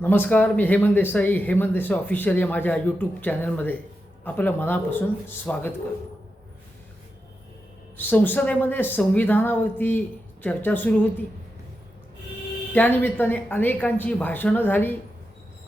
नमस्कार मी हेमंत देसाई हेमंत देसाई ऑफिशियल या माझ्या यूट्यूब चॅनलमध्ये आपलं मनापासून स्वागत करतो. संसदेमध्ये संविधानावरती चर्चा सुरू होती. त्यानिमित्ताने अनेकांची भाषणं झाली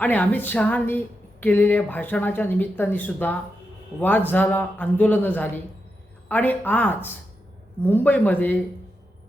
आणि अमित शहांनी केलेल्या भाषणाच्या निमित्ताने सुद्धा वाद झाला आंदोलनं झाली. आणि आज मुंबईमध्ये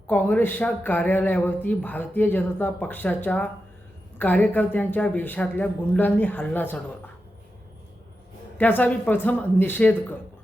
काँग्रेसच्या कार्यालयावरती भारतीय जनता पक्षाच्या कार्यकर्त्यांच्या वेशातल्या गुंडांनी हल्ला चढवला. त्याचा मी प्रथम निषेध करतो.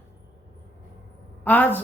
आज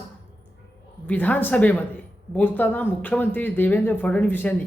विधानसभेमध्ये बोलताना मुख्यमंत्री देवेंद्र फडणवीस यांनी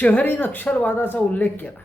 शहरी नक्षलवादाचा उल्लेख केला.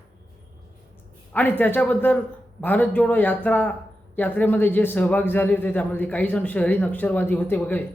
आणि त्याच्याबद्दल भारत जोडो यात्रा यात्रेमध्ये जे सहभागी झाले होते त्यामध्ये काही जण शहरी नक्षलवादी होते वगैरे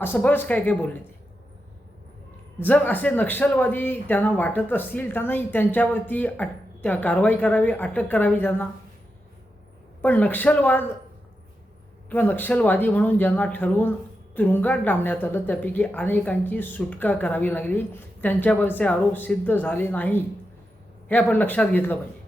असं बरंच काय काय बोलले ते. जर असे नक्षलवादी त्यांना वाटत असतील त्यांनाही त्यांच्यावरती अट त्या कारवाई करावी अटक करावी त्यांना. पण नक्षलवाद किंवा नक्षलवादी म्हणून ज्यांना ठरवून तुरुंगात डांबण्यात आलं त्यापैकी अनेकांची सुटका करावी लागली. त्यांच्यावरचे आरोप सिद्ध झाले नाही हे आपण लक्षात घेतलं पाहिजे.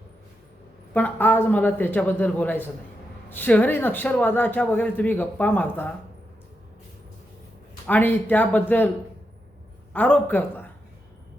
पण आज मला त्याच्याबद्दल बोलायचं नाही. शहरी नक्षलवादाच्या वगैरे तुम्ही गप्पा मारता आणि त्याबद्दल आरोप करता.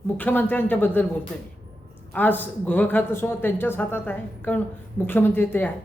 मुख्यमंत्र्यांच्याबद्दल बोलतो मी. आज गृहखातं सुद्धा त्यांच्याच हातात आहे कारण मुख्यमंत्री ते आहे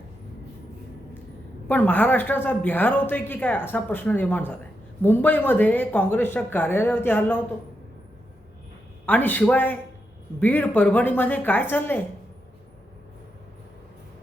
पण महाराष्ट्राचा बिहार होतोय की काय असा प्रश्न निर्माण झाला आहे मुंबईमध्ये काँग्रेसच्या कार्यालयावरती हल्ला होतो. आणि शिवाय बीड परभणीमध्ये काय चाललंय?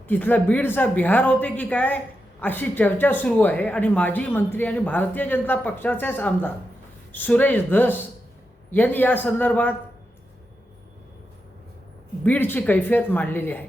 तिथला बीडचा बिहार होते की काय अशी चर्चा सुरू आहे. आणि माजी मंत्री आणि भारतीय जनता पक्षाचेच आमदार सुरेश धस यांनी या संदर्भात बीडची कैफियत मांडलेली आहे.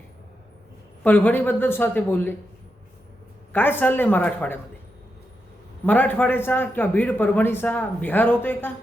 परभणीबद्दल सुद्धा ते बोलले. काय चाललंय मराठवाड्यामध्ये? मराठवाड्याचा किंवा बीड परभणीचा बिहार होतोय का?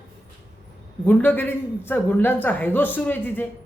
गुंडगिरींचा गुंडांचा हैदोस सुरू आहे तिथे.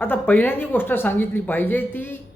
आता पहिल्यांदी गोष्ट सांगितली पाहिजे ती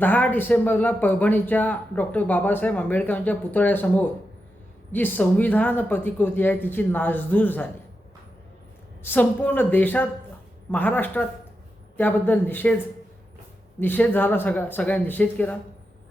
दहा डिसेंबरला परभणीच्या डॉक्टर बाबासाहेब आंबेडकरांच्या पुतळ्यासमोर जी संविधान प्रतिकृती आहे तिची नासधूस झाली. संपूर्ण देशात महाराष्ट्रात त्याबद्दल निषेध निषेध झाला सगळा सगळ्या निषेध केला.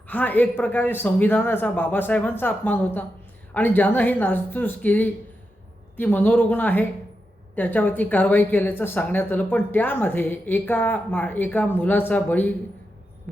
हा एक प्रकारे संविधानाचा बाबासाहेबांचा अपमान होता. आणि ज्यानं ही नासधूस केली ती मनोरुग्ण आहे त्याच्यावरती कारवाई केल्याचं सांगण्यात आलं. पण त्यामध्ये एका मा एका मुलाचा बळी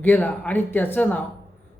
गेला आणि त्याचं नाव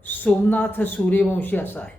सोमनाथ सूर्यवंशी असं आहे.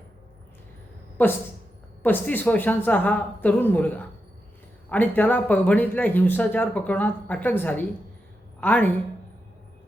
पस पस्तीस वर्षांचा हा तरुण मुलगा. आणि त्याला परभणीतल्या हिंसाचार प्रकरणात अटक झाली आणि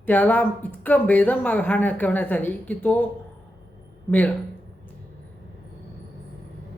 त्याला इतकं बेदम मारहाण करण्यात आली की तो मेला.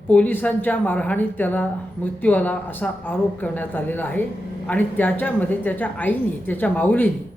पोलिसांच्या मारहाणीत त्याला मृत्यू आला असा आरोप करण्यात आलेला आहे आणि त्याच्यामध्ये त्याच्या आईने त्याच्या माऊलीने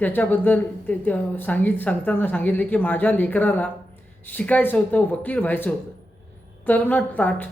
त्याच्याबद्दल ते सांगित सांगताना सांगितले की माझ्या लेकराला शिकायचं होतं वकील व्हायचं होतं. तरुण ताठ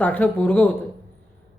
ताठं पोरगं होतं.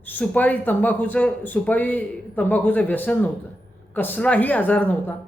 सुपारी तंबाखूचं सुपारी तंबाखूचं व्यसन नव्हतं. कसलाही आजार नव्हता.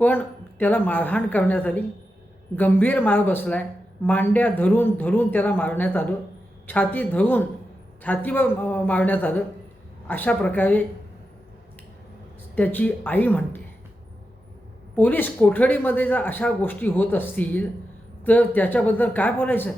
पण त्याला मारहाण करण्यात आली. गंभीर मार बसलाय. मांड्या धरून धरून त्याला मारण्यात आलं. छाती धरून छातीवर मारण्यात आलं. अशा प्रकारे त्याची आई म्हणते. पोलीस कोठडीमध्ये जर अशा गोष्टी होत असतील तर त्याच्याबद्दल काय बोलायचं?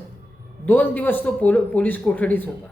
दोन दिवस तो पोल पोलीस कोठडीत होता.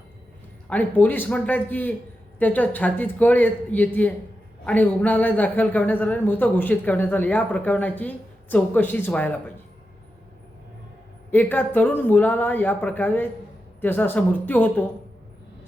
आणि पोलीस म्हणतात की त्याच्या छातीत कळ येत येते आणि रुग्णालयात दाखल करण्यात आलं आणि मृत घोषित करण्यात आलं. या प्रकरणाची चौकशीच व्हायला पाहिजे. एका तरुण मुलाला या प्रकारे त्याचा असा मृत्यू होतो.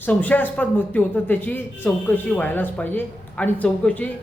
संशयास्पद मृत्यू होतो. त्याची चौकशी व्हायलाच पाहिजे. आणि चौकशी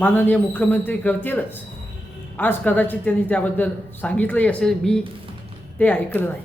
माननीय मुख्यमंत्री करतीलच. आज कदाचित त्यांनी त्याबद्दल सांगितलंही असेल. मी ते ऐकलं नाही.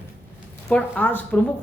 पण आज प्रमुख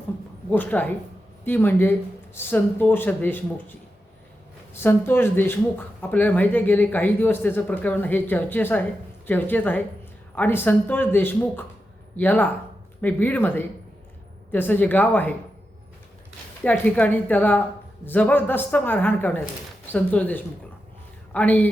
गोष्ट आहे ती म्हणजे संतोष देशमुखची. संतोष देशमुख आपल्याला माहिती आहे गेले काही दिवस त्याचं प्रकरण हे चर्चेस आहे चर्चेत आहे. आणि संतोष देशमुख याला मी बीडमध्ये त्याचं जे गाव आहे त्या ठिकाणी त्याला जबरदस्त मारहाण करण्यात आली संतोष देशमुखला. आणि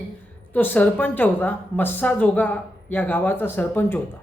तो सरपंच होता मस्साजोगा या गावाचा सरपंच होता.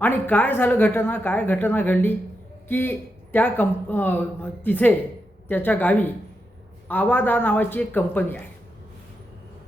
आणि काय झालं घटना काय घटना घडली की त्या कंप तिथे त्याच्या गावी आवादा नावाची एक कंपनी आहे.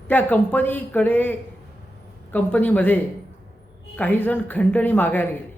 त्या कंपनीकडे कंपनीमध्ये काही जण खंडणी मागायला गेले.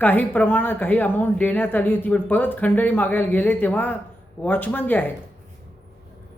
काही प्रमाणात काही अमाऊंट देण्यात आली होती पण परत खंडणी मागायला गेले तेव्हा वॉचमन जे आहेत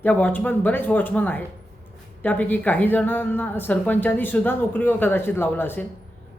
त्या वॉचमन बरेच वॉचमन आहेत. त्यापैकी काही जणांना सरपंचांनी सुद्धा नोकरीवर कदाचित लावलं असेल.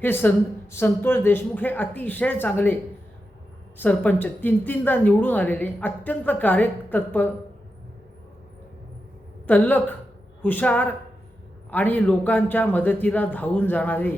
हे सं संतोष देशमुख हे अतिशय चांगले सरपंच तीन तीनदा निवडून आलेले अत्यंत कार्यतत्पर तल्लख हुशार आणि लोकांच्या मदतीला धावून जाणारे.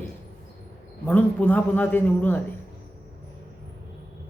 म्हणून पुन्हा पुन्हा ते निवडून आले.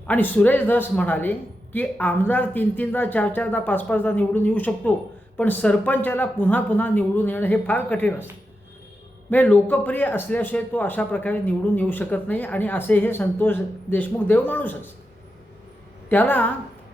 आणि सुरेश धस म्हणाले की आमदार तीन तीनदा चार चारदा पाच पाचदा निवडून येऊ शकतो पण सरपंचाला पुन्हा पुन्हा निवडून येणं हे फार कठीण असतं. म्हणजे लोकप्रिय असल्याशिवाय तो अशा प्रकारे निवडून येऊ शकत नाही आणि असे हे संतोष देशमुख देव माणूसच त्याला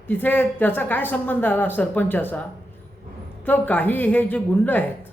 तिथे त्याचा काय संबंध आला सरपंचाचा? तर काही हे जे गुंड आहेत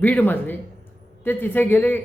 बीडमधले ते तिथे गेले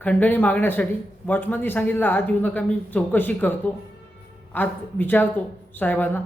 खंडणी मागण्यासाठी. वॉचमननी सांगितलं आत येऊ नका मी चौकशी करतो आत विचारतो साहेबांना.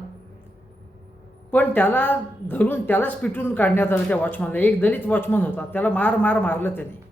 पण त्याला धरून त्यालाच पिटून काढण्यात आलं त्या वॉचमनला. एक दलित वॉचमन होता त्याला मार मार मारलं त्याने.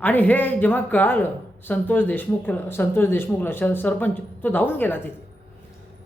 आणि हे जेव्हा कळालं संतोष देशमुख संतोष देशमुखला श सरपंच तो धावून गेला तिथे.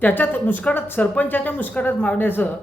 त्याच्यात मुस्कटात सरपंचाच्या मुस्कटात मारण्याचं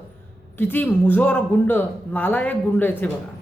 किती मुजोर गुंड नालायक गुंड येथे बघा.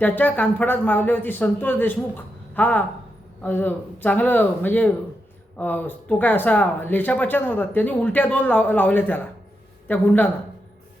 त्याच्या कानफडात मारली होती संतोष देशमुख. हा चांगलं म्हणजे तो काय असा लेचापचा नव्हता त्यांनी उलट्या दोन लाव लावल्या त्याला त्या गुंडांना.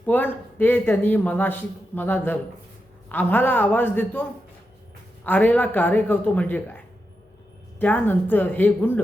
पण ते त्यांनी मनाशी मनात धरलं. आम्हाला आवाज देतो आरेला कार्य करतो म्हणजे काय? त्यानंतर हे गुंड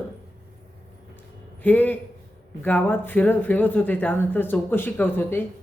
हे गावात फिर फिरत होते. त्यानंतर चौकशी करत होते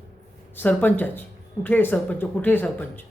सरपंचाची. कुठे आहे सरपंच? कुठे आहे सरपंच?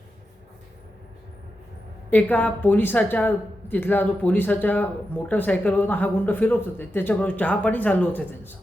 एका पोलिसाच्या तिथला जो पोलिसाच्या मोटरसायकलवरून हा गुंड फिरत होते. त्याच्याबरोबर चहापाणी चाललं होतं त्यांचं.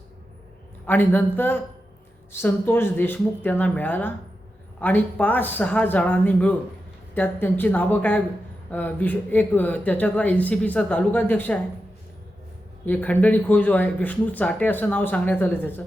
आणि नंतर संतोष देशमुख त्यांना मिळाला आणि पाच सहा जणांनी मिळून त्यात त्यांची नावं काय विश एक त्याच्यातला एन सी पीचा तालुकाध्यक्ष आहे. एक खंडणीखोर जो आहे विष्णू चाटे असं नाव सांगण्यात आलं त्याचं.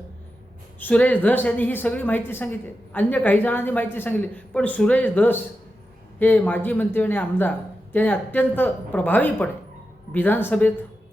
सुरेश धस यांनी ही सगळी माहिती सांगितली. अन्य काही जणांनी माहिती सांगितली. पण सुरेश धस हे माजी मंत्री आणि आमदार त्याने अत्यंत प्रभावीपणे विधानसभेत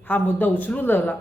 हा मुद्दा उचलून धरला.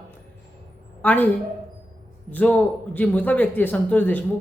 आणि जो जी मृत व्यक्ती आहे संतोष देशमुख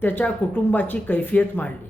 त्याच्या कुटुंबाची कैफियत मांडली.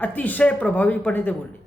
अतिशय प्रभावीपणे ते बोलले.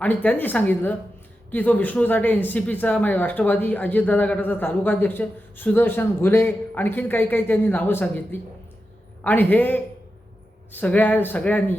आणि त्यांनी सांगितलं की तो विष्णू साठे एन सी पीचा म्हणजे राष्ट्रवादी अजितदादा गटाचा तालुकाध्यक्ष सुदर्शन घुले आणखीन काही काही त्यांनी नावं सांगितली. आणि हे सगळ्या सगळ्यांनी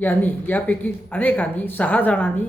यांनी यापैकी अनेकांनी सहा जणांनी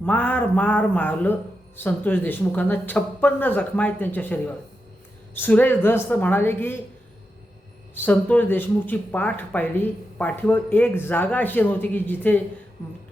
मार मार मारलं संतोष देशमुखांना छप्पन्न जखमा आहेत त्यांच्या शरीरावर. सुरेश धस्त म्हणाले की संतोष देशमुखची पाठ पाहिली पाठीवर एक जागा अशी नव्हती की जिथे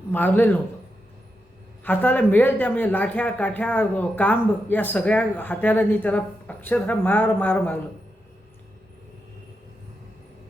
मारलेलं नव्हतं. हाताला मिळेल त्यामुळे लाठ्या काठ्या कांब या सगळ्या हात्यालानी त्याला अक्षरशः मार मार मारलं.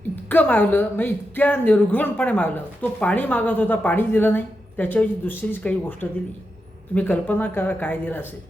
इतकं मारलं म्हणजे इतक्या निर्घृणपणे मारलं. तो पाणी मागत होता पाणी दिलं नाही. त्याच्याऐवजी दुसरीच काही गोष्ट दिली. तुम्ही कल्पना करा काय दिलं असेल.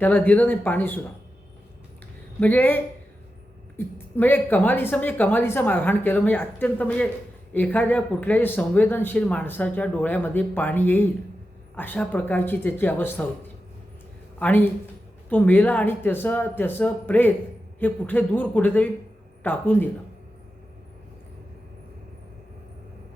त्याला दिलं नाही पाणीसुद्धा म्हणजे म्हणजे कमालीचं म्हणजे कमालीचं मारहाण केलं. म्हणजे अत्यंत म्हणजे एखाद्या कुठल्याही संवेदनशील माणसाच्या डोळ्यामध्ये पाणी येईल. अशा प्रकारची त्याची अवस्था होती. आणि तो मेला आणि त्याचं त्याचं प्रेत हे कुठे दूर कुठेतरी टाकून दिलं.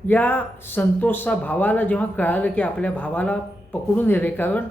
या संतोषचा भावाला जेव्हा कळालं की आपल्या भावाला पकडून नेले कारण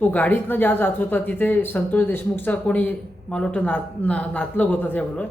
तो गाडीतनं ज्या जात होता तिथे संतोष देशमुखचा कोणी मला वाटतं नात ना नातलग होता त्याबरोबर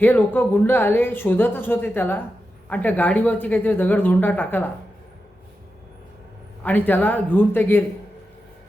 हे लोक गुंड आले शोधतच होते त्याला आणि त्या गाडीवरती काहीतरी दगडधोंडा टाकला. आणि त्याला घेऊन ते गेले.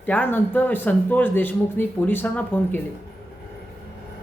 त्यानंतर संतोष देशमुखनी पोलिसांना फोन केले.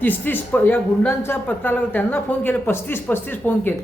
तीस तीस प या गुंडांचा पत्ता लागला त्यांना फोन केले पस्तीस पस्तीस फोन केले.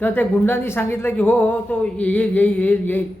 तेव्हा त्या गुंडांनी सांगितलं की हो हो तो येईल येईल येईल येईल.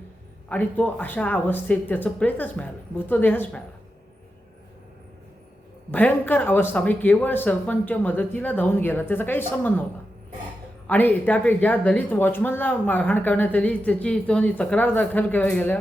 आणि तो अशा अवस्थेत त्याचं प्रेतच मिळालं मृतदेहच मिळाला. भयंकर अवस्था म्हणजे केवळ सरपंच मदतीला धावून गेला त्याचा काही संबंध नव्हता. आणि त्यापैकी ज्या दलित वॉचमनला मारहाण करण्यात आली त्याची तो तक्रार दाखल केल्या गेल्या.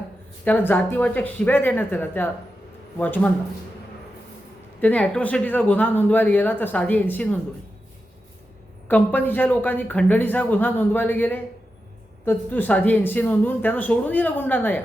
त्याला जातीवाचक शिव्या देण्यात आल्या त्या वॉचमनला. त्याने ॲट्रॉसिटीचा गुन्हा नोंदवायला गेला तर साधी एन सी नोंदवली. कंपनीच्या लोकांनी खंडणीचा गुन्हा नोंदवायला गेले तर तू साधी एन सी नोंदवून त्यांना सोडून दिलं गुंडांना या.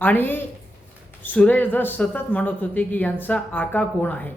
आणि सुरेश दस सतत म्हणत होते की यांचा आका कोण आहे?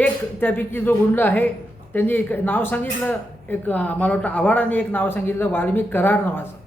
एक त्यापैकी जो गुंड आहे त्यांनी एक नाव सांगितलं एक मला वाटतं आव्हाडाने एक नाव सांगितलं वाल्मिक करार नावाचं.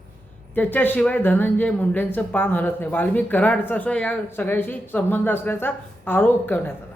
त्याच्याशिवाय धनंजय मुंडेंचं पान हलत नाही. वाल्मिक कराडचा सुद्धा या सगळ्याशी संबंध असल्याचा आरोप करण्यात आला.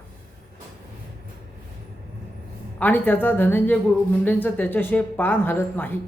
आणि त्याचा धनंजय गु- मुंडेंचं त्याच्याशिवाय पान हलत नाही.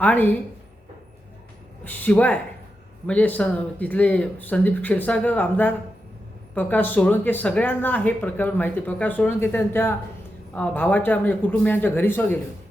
आणि शिवाय म्हणजे स तिथले संदीप क्षीरसागर आमदार प्रकाश सोळंके सगळ्यांना हे प्रकार माहिती आहे. प्रकाश सोळंके त्यांच्या भावाच्या म्हणजे कुटुंबियांच्या घरीसुद्धा गेले होते.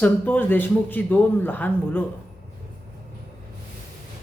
संतोष देशमुखची दोन लहान मुलं.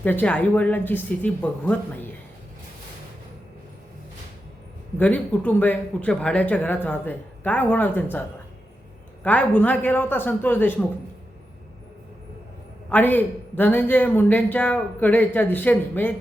त्याच्या आईवडिलांची स्थिती बघवत नाही आहे गरीब कुटुंब आहे कुठच्या भाड्याच्या घरात राहत आहे काय होणार त्यांचा आता? काय गुन्हा केला होता संतोष देशमुखने? आणि धनंजय मुंडेंच्याकडेच्या दिशेने म्हणजे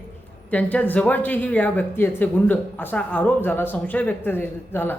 त्यांच्या जवळची ही या व्यक्ती आहेत हे गुंड असा आरोप झाला संशय व्यक्त झाला.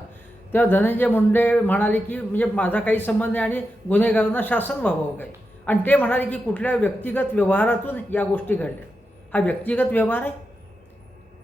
तेव्हा धनंजय मुंडे म्हणाले की म्हणजे माझा काही संबंध नाही आणि गुन्हेगारांना शासन व्हावं काही आणि ते म्हणाले की कुठल्या व्यक्तिगत व्यवहारातून या गोष्टी घडल्या. हा व्यक्तिगत व्यवहार आहे.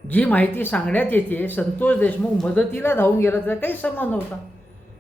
जी माहिती सांगण्यात येते संतोष देशमुख मदतीला धावून गेला त्याचा काही संबंध नव्हता.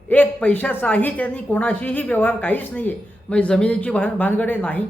एक पैशाचाही त्यांनी कोणाशीही व्यवहार काहीच नाही आहे म्हणजे जमिनीची भान भानगडे नाही.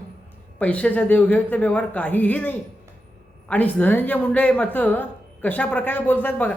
पैशाच्या देवघेवचा व्यवहार काहीही नाही. आणि धनंजय मुंडे मात्र कशा प्रकारे बोलतात बघा.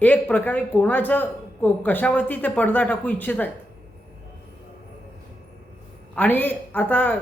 एक प्रकारे कोणाचं को कशावरती ते पडदा टाकू इच्छित आहेत. आणि आता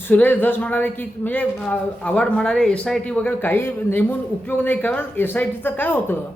सुरेश धस म्हणाले की म्हणजे अं, आव्हाड म्हणाले एस आय टी वगैरे काही नेमून उपयोग नाही कारण एस आय टीचं काय होतं?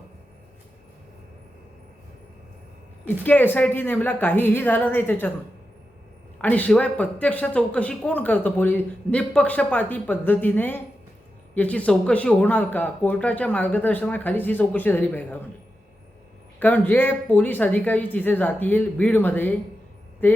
इतक्या एस आय टी नेमला काहीही झालं नाही त्याच्यातून. आणि शिवाय प्रत्यक्ष चौकशी कोण करतं पोलीस? निपक्षपाती पद्धतीने याची चौकशी होणार का? कोर्टाच्या मार्गदर्शनाखालीच ही चौकशी झाली पाहिजे म्हणजे? कारण जे पोलीस अधिकारी तिथे जातील बीडमध्ये ते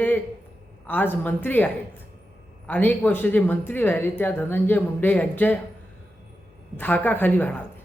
आज मंत्री आहेत. अनेक वर्ष जे मंत्री राहिले त्या धनंजय मुंडे यांच्या धाकाखाली राहणार ते.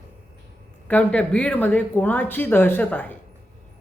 कारण त्या बीडमध्ये कोणाची दहशत आहे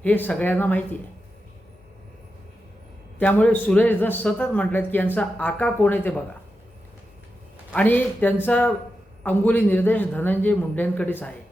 हे सगळ्यांना माहिती आहे. त्यामुळे सुरेश दस सतत म्हटल्यात की यांचा आका कोण आहे ते बघा. आणि त्यांचा अंगुली निर्देश धनंजय मुंडेंकडेच आहे.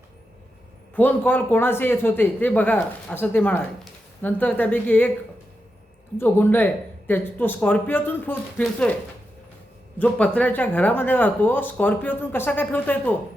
फोन कॉल कोणाचे येत होते ते बघा असं ते म्हणाले. नंतर त्यापैकी एक जो गुंड आहे त्या तो स्कॉर्पिओतून फिरतो आहे जो पत्र्याच्या घरामध्ये राहतो स्कॉर्पिओतून कसा काय फिरतोय तो?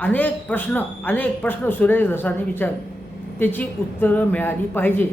अनेक प्रश्न अनेक प्रश्न सुरेश धसाने विचारले. त्याची उत्तरं मिळाली पाहिजे.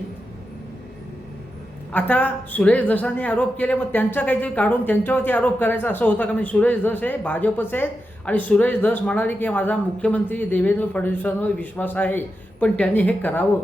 आता सुरेश धसाने आरोप केले मग त्यांचा काहीतरी काढून त्यांच्यावरती आरोप करायचा असं होता का? म्हणजे सुरेश धस हे भाजपचे आहेत आणि सुरेश धस म्हणाले की माझा मुख्यमंत्री देवेंद्र फडणवीसांवर विश्वास आहे पण त्यांनी हे करावं.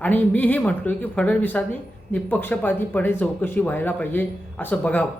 आणि मीही म्हणतोय की फडणवीसांनी निपक्षपातीपणे चौकशी व्हायला पाहिजे असं बघावं.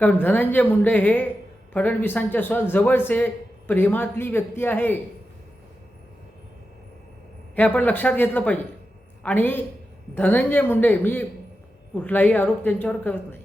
कारण धनंजय मुंडे हे फडणवीसांच्या स्व जवळचे प्रेमातली व्यक्ती आहे. हे आपण लक्षात घेतलं पाहिजे. आणि धनंजय मुंडे मी कुठलाही आरोप त्यांच्यावर करत नाही.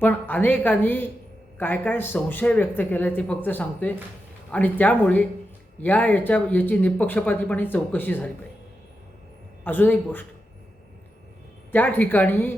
पण अनेकांनी काय काय संशय व्यक्त केला ते फक्त सांगतो आहे आणि त्यामुळे या याच्या याची निपक्षपातीपणे चौकशी झाली पाहिजे. अजून एक गोष्ट. त्या ठिकाणी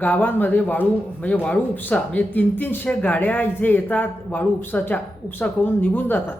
गावांमध्ये वाळू म्हणजे वाळू उपसा म्हणजे तीन तीनशे गाड्या इथे येतात वाळू उपसाच्या उपसा करून निघून जातात.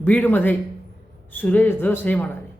बीडमध्ये सुरेश धस हे म्हणाले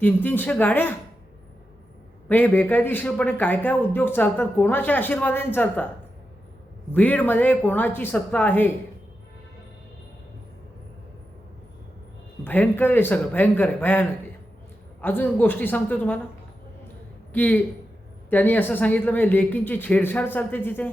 तीन तीनशे गाड्या? मग हे बेकायदेशीरपणे काय काय उद्योग चालतात कोणाच्या आशीर्वादाने चालतात? बीडमध्ये कोणाची सत्ता आहे? भयंकर आहे सगळं भयंकर आहे भयानक आहे. अजून गोष्टी सांगतो तुम्हाला की त्यांनी असं सांगितलं म्हणजे लेकींची छेडछाड चालते तिथे.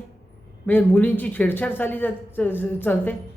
म्हणजे मुलींची छेडछाड चालली जा च- चालते.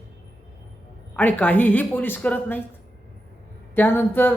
आणि काहीही पोलीस करत नाहीत. त्यानंतर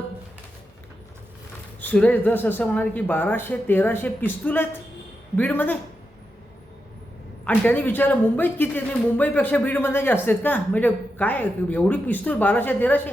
सुरेश दस असं म्हणाले की बाराशे तेराशे पिस्तूल आहेत बीडमध्ये. आणि त्यांनी विचारलं मुंबईत किती आहेत? मुंबईपेक्षा बीडमध्ये जास्त आहेत का? म्हणजे काय एवढी पिस्तूल बाराशे तेराशे?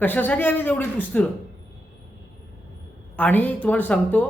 कशासाठी हवी एवढी पिस्तूल? आणि तुम्हाला सांगतो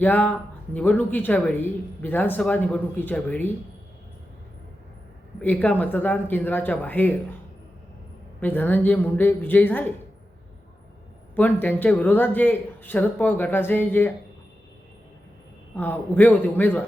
या निवडणुकीच्या वेळी विधानसभा निवडणुकीच्या वेळी एका मतदान केंद्राच्या बाहेर म्हणजे धनंजय मुंडे विजयी झाले. पण त्यांच्या विरोधात जे शरद पवार गटाचे जे उभे होते उमेदवार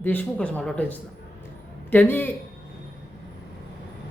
देशमुखच मला वाटायचं त्यांनी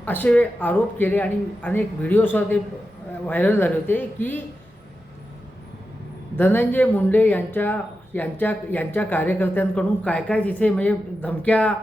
असे आरोप केले आणि अनेक व्हिडिओसुद्धा ते व्हायरल झाले होते की धनंजय मुंडे यांच्या यांच्या यांच्या कार्यकर्त्यांकडून काय काय तिथे म्हणजे धमक्या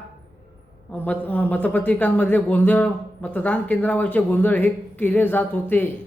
मत मतपत्रिकांमधले गोंधळ मतदान केंद्रावरचे गोंधळ हे केले जात होते.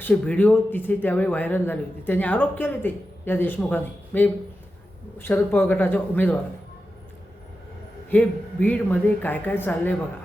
असे व्हिडिओ तिथे त्यावेळी व्हायरल झाले होते. त्यांनी आरोप केले होते या देशमुखाने म्हणजे मी शरद पवार गटाच्या उमेदवाराने. हे बीडमध्ये काय काय चाललंय बघा.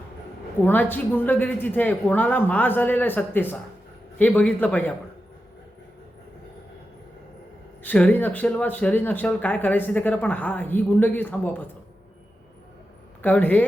कोणाची गुंडगिरी तिथे आहे? कोणाला मा झालेला आहे सत्तेचा? हे बघितलं पाहिजे आपण. शहरी नक्षलवाद शहरी नक्षल काय करायचं ते करा पण हा ही गुंडगिरी थांबवा पत्र कारण हे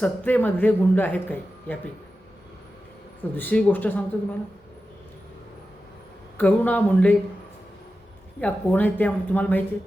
सत्तेमधले गुंड आहेत काही यापैकी तर दुसरी गोष्ट सांगतो तुम्हाला. करुणा मुंडे या कोण आहेत त्या तुम्हाला माहिती आहे?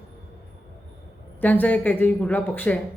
त्यांचा एक काहीतरी कुठला पक्ष आहे.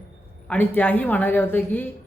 आणि त्याही म्हणाल्या होत्या की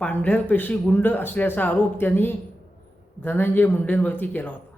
पांढरपेशी गुंड असल्याचा आरोप त्यांनी धनंजय मुंडेंवरती केला होता.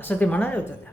असं ते म्हणाल्या होत्या त्या.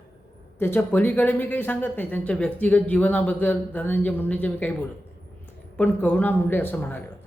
त्याच्या पलीकडे मी काही सांगत नाही. त्यांच्या व्यक्तिगत जीवनाबद्दल धनंजय मुंडेंचे मी काही बोलत नाही. पण करुणा मुंडे असं म्हणाले होते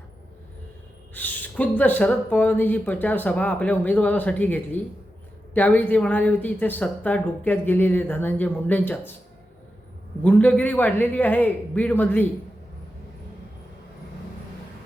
खुद्द शरद पवारांनी जी प्रचार सभा आपल्या उमेदवारासाठी घेतली त्यावेळी ते म्हणाले होते इथे सत्ता डोक्यात गेलेले धनंजय मुंडेंच्याच. गुंडगिरी वाढलेली आहे बीडमधली.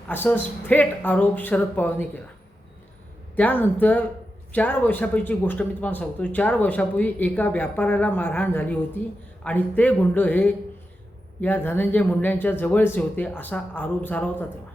असं थेट आरोप शरद पवारांनी केला. त्यानंतर चार वर्षापूर्वीची गोष्ट मी तुम्हाला सांगतो. चार वर्षापूर्वी एका व्यापाऱ्याला मारहाण झाली होती आणि ते गुंड हे या धनंजय मुंड्यांच्या जवळचे होते असा आरोप झाला होता तेव्हा.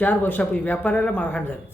चार वर्षापूर्वी व्यापाऱ्याला मारहाण झाली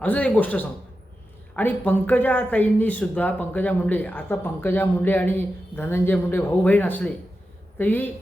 अजून एक गोष्ट सांगतो. आणि पंकजा ताईंनी सुद्धा पंकजा मुंडे आता पंकजा मुंडे आणि धनंजय मुंडे भाऊ बहीण असले तरी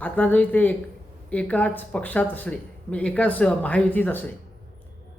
आता जरी ते एक एकाच पक्षात असले म्हणजे एकाच महायुतीत असले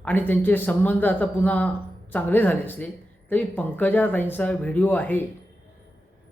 आणि त्यांचे संबंध आता पुन्हा चांगले झाले असले तरी पंकजा ताईंचा व्हिडिओ आहे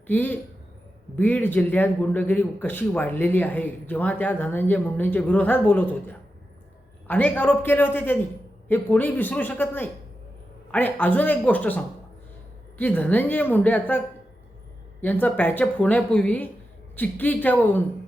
की बीड जिल्ह्यात गुंडगिरी कशी वाढलेली आहे जेव्हा त्या धनंजय मुंडेंच्या विरोधात बोलत होत्या. अनेक आरोप केले होते त्यांनी. हे कोणी विसरू शकत नाही. आणि अजून एक गोष्ट सांगतो. की धनंजय मुंडे आता यांचा पॅचअप होण्यापूर्वी चिक्कीच्यावरून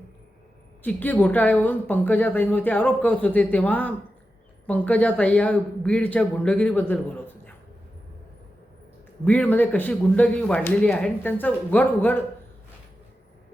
चिक्की घोटाळ्यावरून पंकजाताईंवरती आरोप करत होते तेव्हा पंकजाताई या बीडच्या गुंडगिरीबद्दल बोलत होत्या. बीडमध्ये कशी गुंडगिरी वाढलेली आहे आणि त्यांचं उघड उघड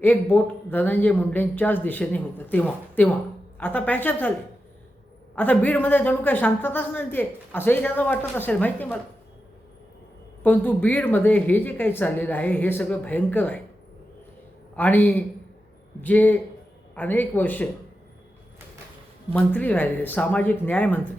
एक बोट धनंजय मुंडेंच्याच दिशेने होतं. तेव्हा तेव्हा. आता पॅचअप झाले. आता बीडमध्ये जणू काही शांतताच नाही ते असंही त्यांना वाटत असेल माहिती आहे मला. परंतु बीडमध्ये हे जे काही चाललेलं आहे हे सगळं भयंकर आहे. आणि जे अनेक वर्ष मंत्री राहिलेले सामाजिक न्याय मंत्री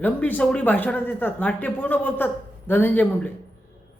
लंबी चौडी भाषणं देतात नाट्यपूर्ण बोलतात धनंजय मुंडे.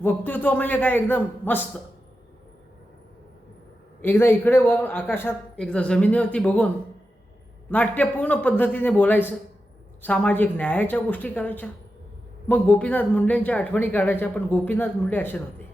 वक्तृत्व म्हणजे काय? एकदम मस्त. एकदा इकडे वर आकाशात एकदा जमिनीवरती बघून नाट्यपूर्ण पद्धतीने बोलायचं. सामाजिक न्यायाच्या गोष्टी करायच्या. मग गोपीनाथ मुंडेंच्या आठवणी काढायच्या पण गोपीनाथ मुंडे असे नव्हते.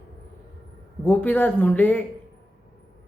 गोपीनाथ मुंडे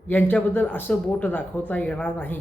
यांच्याबद्दल असं बोट दाखवता येणार नाही.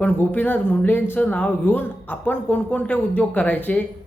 पण गोपीनाथ मुंडेंचं नाव घेऊन आपण कोणकोणते उद्योग करायचे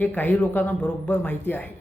हे काही लोकांना बरोबर माहिती आहे.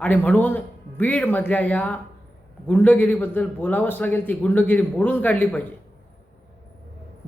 आणि म्हणून बीडमधल्या या गुंडगिरीबद्दल बोलावंच लागेल ती गुंडगिरी मोडून काढली पाहिजे.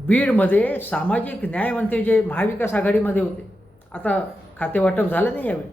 बीडमध्ये सामाजिक न्यायमंत्री जे महाविकास आघाडीमध्ये होते. आता खातेवाटप झालं नाही यावेळी.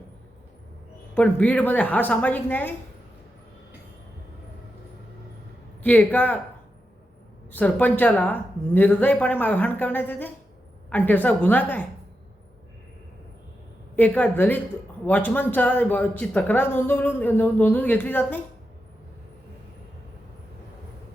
पण बीडमध्ये हा सामाजिक न्याय? की एका सरपंचाला निर्दयपणे मारहाण करण्यात येते? आणि त्याचा गुन्हा काय? एका दलित वॉचमनचा ची तक्रार नोंदवून नोंदवून घेतली जात नाही?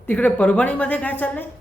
तिकडे परभणीमध्ये काय चाललंय?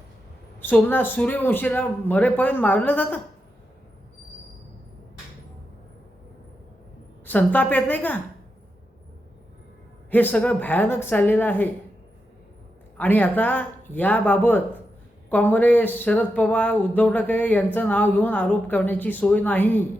सोमनाथ सूर्यवंशीला मरेपर्यंत मारलं जातं? संताप येत नाही का? हे सगळं भयानक चाललेलं आहे. आणि आता याबाबत काँग्रेस शरद पवार उद्धव ठाकरे यांचं नाव घेऊन आरोप करण्याची सोय नाही.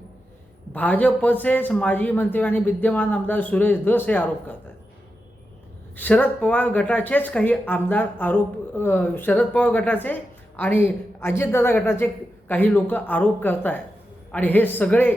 भाजपचेच माजी मंत्री आणि विद्यमान आमदार सुरेश धस हे आरोप करतात. शरद पवार गटाचेच काही आमदार आरोप शरद पवार गटाचे आणि अजितदादा गटाचे काही लोक आरोप करत आहेत आणि हे सगळे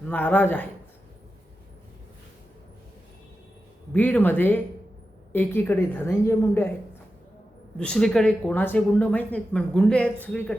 नाराज आहेत. बीडमध्ये एकीकडे धनंजय मुंडे आहेत. दुसरीकडे कोणाचे गुंड माहीत नाहीत पण गुंडे आहेत सगळीकडे.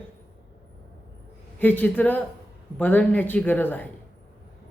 हे चित्र बदलण्याची गरज आहे.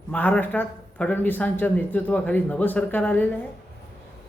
महाराष्ट्रात फडणवीसांच्या नेतृत्वाखाली नवं सरकार आलेलं आहे.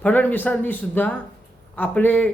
फडणवीसांनी सुद्धा आपले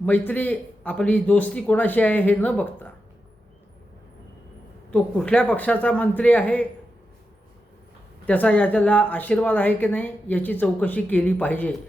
मैत्री आपली दोस्ती कोणाशी आहे हे न बघता. तो कुठल्या पक्षाचा मंत्री आहे? त्याचा याच्याला आशीर्वाद आहे की नाही? याची चौकशी केली पाहिजे.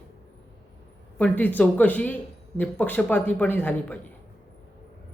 पण ती चौकशी निपक्षपातीपणे झाली पाहिजे.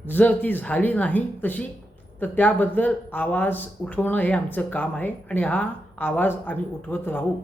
जर ती झाली नाही तशी तर त्याबद्दल आवाज उठवणं हे आमचं काम आहे आणि हा आवाज आम्ही उठवत राहू.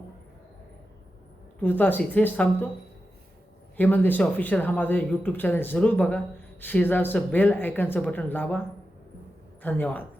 तुर्तास इथेच थांबतो. हेमंत ऑफिशियल हा माझा यूट्यूब चॅनल जरूर बघा. शेजारचं बेल आयकनचं बटन लावा धन्यवाद.